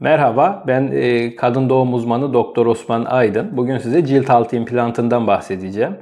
Merhaba, ben e, kadın doğum uzmanı Doktor Osman Aydın. Bugün size cilt altı implantından bahsedeceğim.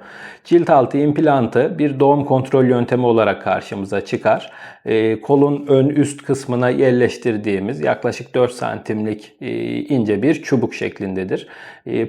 Cilt altı implantı bir doğum kontrol yöntemi olarak karşımıza çıkar. E, kolun ön üst kısmına yerleştirdiğimiz yaklaşık 4 santimlik e, ince bir çubuk şeklindedir.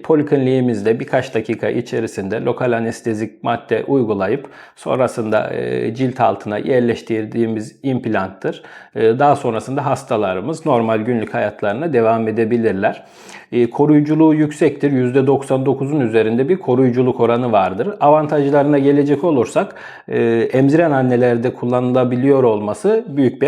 Polikliniğimizde birkaç dakika içerisinde lokal anestezik madde uygulayıp sonrasında cilt altına yerleştirdiğimiz implanttır. Daha sonrasında hastalarımız normal günlük hayatlarına devam edebilirler. E, koruyuculuğu yüksektir. %99'un üzerinde bir koruyuculuk oranı vardır. Avantajlarına gelecek olursak e, emziren annelerde kullanılabiliyor olması büyük bir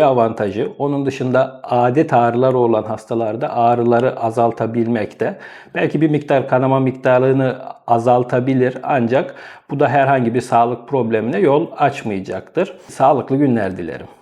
avantajı. Onun dışında adet ağrıları olan hastalarda ağrıları azaltabilmekte. Belki bir miktar kanama miktarını azaltabilir ancak bu da herhangi bir sağlık problemine yol açmayacaktır. Sağlıklı günler dilerim.